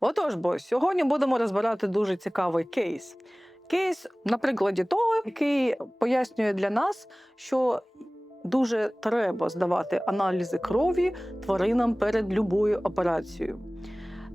Отож, бо сьогодні будемо розбирати дуже цікавий кейс. Кейс на прикладі того, який пояснює для нас, що дуже треба здавати аналізи крові тваринам перед любою операцією.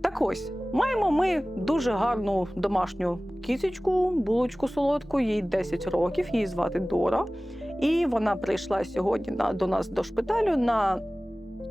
Так ось, маємо ми дуже гарну домашню кісечку, булочку солодку, їй 10 років, її звати Дора. І вона прийшла сьогодні на, до нас до шпиталю на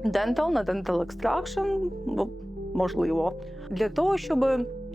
dental, на extraction, бо- можливо, для того, щоб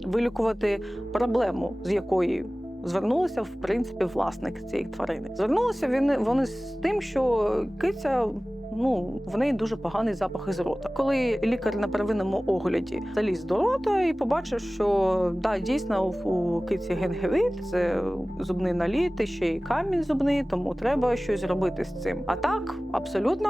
вилікувати проблему, з якої звернулися в принципі власник цієї тварини. Звернулися вони, вони з тим, що киця. Ну, в неї дуже поганий запах із рота. Коли лікар на первинному огляді заліз до рота і побачив, що да, дійсно у- киці генгевит, це зубний наліт, ще й камінь зубний, тому треба щось робити з цим. А так, абсолютно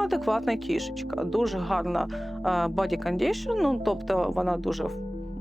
адекватна кішечка, дуже гарна е, body condition, ну тобто вона дуже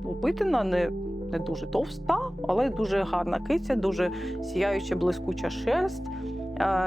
упитана, не, не дуже товста, але дуже гарна киця, дуже сіяюча, блискуча шерсть.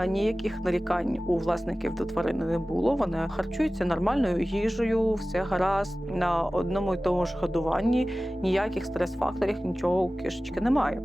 Ніяких нарікань у власників до тварини не було. Вони харчуються нормальною їжею, все гаразд на одному і тому ж годуванні. Ніяких стрес-факторів, нічого у кишечки немає.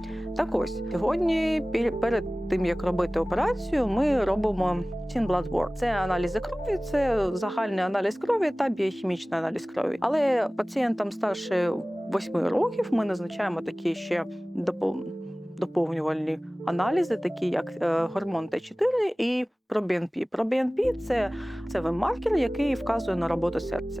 Так ось сьогодні, перед тим як робити операцію, ми робимо Teen Blood Work. Це аналізи крові, це загальний аналіз крові та біохімічний аналіз крові. Але пацієнтам старше 8 років ми назначаємо такі ще допо- доповнювальні аналізи, такі як е, гормон Т4 і ProBNP. ProBNP – це, це маркер, який вказує на роботу серця.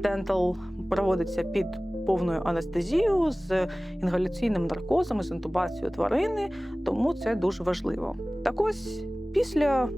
Дентал проводиться під повною анестезією з інгаляційним наркозом, з інтубацією тварини, тому це дуже важливо. Так ось після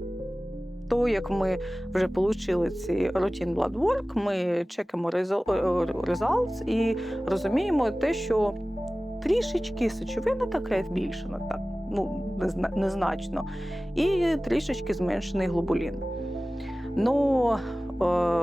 того, як ми вже отримали ці routine blood work, ми чекаємо резал- е, results і розуміємо те, що трішечки сечовина така збільшена, так ну незначно, і трішечки зменшений глобулін. Ну е,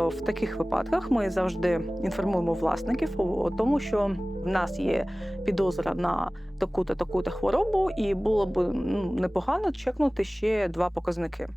в таких випадках ми завжди інформуємо власників о тому, що в нас є підозра на таку-то таку-то хворобу, і було б ну, непогано чекнути ще два показники.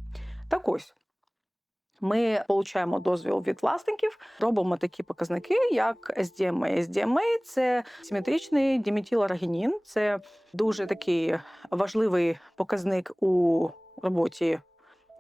Так ось. Ми отримуємо дозвіл від власників, робимо такі показники, як SDMA. SDMA – це симетричний діметиларгінін. Це дуже такий важливий показник у роботі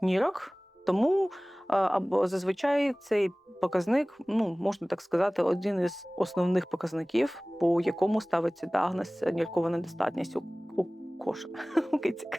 нірок. Тому е, або зазвичай цей показник, ну можна так сказати, один із основних показників, по якому ставиться діагноз ніркова недостатність у, у коша у кицьок.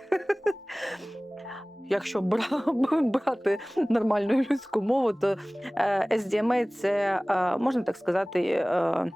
Якщо брати нормальну людську мову, то е, SDMA – це е, можна так сказати е,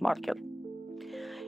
маркер.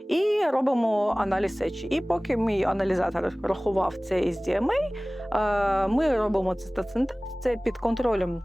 І робимо аналіз сечі. І поки мій аналізатор рахував цей SDMA, ми робимо цистосинтез. Це під контролем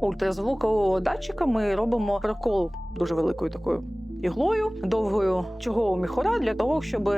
ультразвукового датчика. Ми робимо прокол дуже великою такою іглою, довгою чого міхора для того, щоб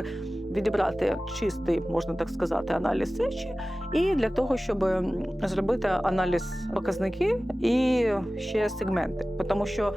відібрати чистий, можна так сказати, аналіз сечі, і для того, щоб зробити аналіз показників і ще сегменти. Тому що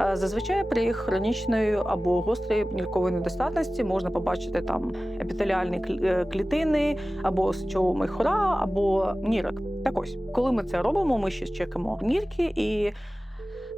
е, зазвичай при хронічної або гострій ніркової недостатності можна побачити там епітеліальні е, клітини, або сечового михора, або нірок. Так ось, коли ми це робимо, ми ще чекаємо нірки, і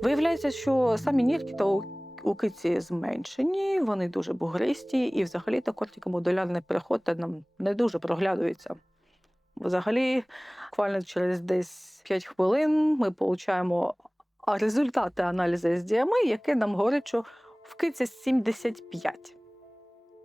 виявляється, що самі нірки то у киці зменшені, вони дуже бугристі, і взагалі то кортикомодулярний переход нам не дуже проглядується. Взагалі, буквально через десь 5 хвилин ми отримуємо результати аналізу SDMA, яке нам говорить, що в киці 75.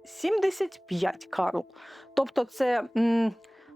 75 Карл. Тобто, це, м,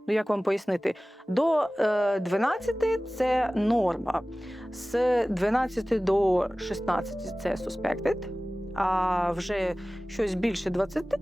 ну як вам пояснити, до е, 12 це норма. З 12 до 16 це suspected, а вже щось більше 20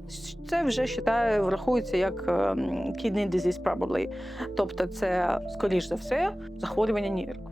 це вже вважаю, врахується як ем, kidney disease probably. Тобто, це, скоріш за все, захворювання нірок.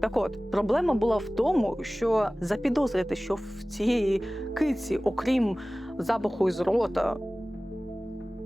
Так от, проблема була в тому, що запідозрити, що в цієї киці, окрім запаху із рота,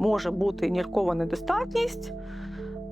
може бути ніркова недостатність.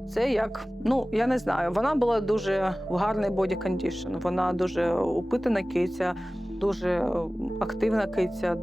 Це як, ну я не знаю, вона була дуже в гарний body condition, вона дуже упитана киця, дуже активна киця.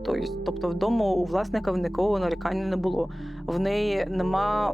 Тобто, вдома у власника нікого нарікання не було. В неї нема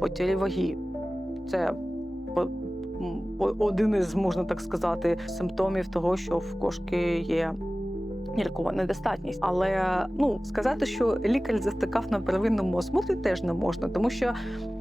потері ваги. Це один із, можна так сказати, симптомів того, що в кошки є ниркова недостатність. Але ну сказати, що лікар завтикав на первинному осмотрі, теж не можна, тому що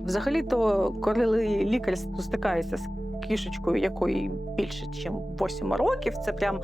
взагалі-то, коли лікар стикається з кішечкою, якої більше, ніж 8 років, це прям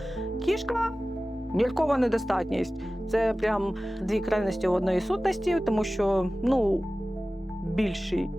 кішка. Ніркова недостатність. Це прям дві крайності одної сутності, тому що ну більший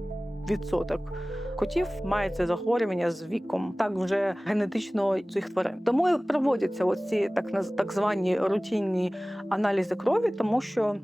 відсоток котів має це захворювання з віком, так вже генетично цих тварин. Тому проводяться оці так так звані рутинні аналізи крові, тому що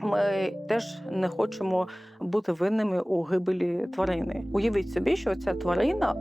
ми теж не хочемо бути винними у гибелі тварини. Уявіть собі, що ця тварина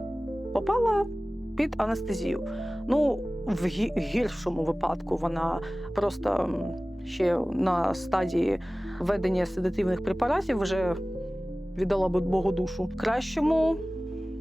попала під анестезію. Ну, в гіршому випадку вона просто ще на стадії введення седативних препаратів вже віддала б Богу душу. В кращому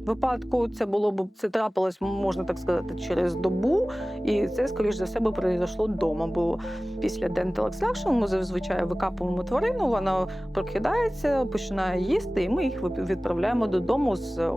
випадку це було б це трапилось, можна так сказати, через добу, і це, скоріш за все, би произошло вдома. Бо після dental extraction ми зазвичай викапуємо тварину, вона прокидається, починає їсти, і ми їх відправляємо додому з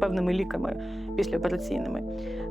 певними ліками післяопераційними.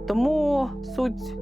Тому суть.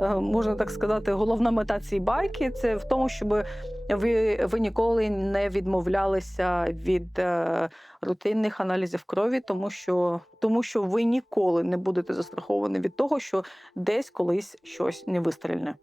Е, Можна так сказати, головна мета цієї байки це в тому, щоб ви, ви ніколи не відмовлялися від е, рутинних аналізів крові, тому що, тому що ви ніколи не будете застраховані від того, що десь колись щось не вистрільне.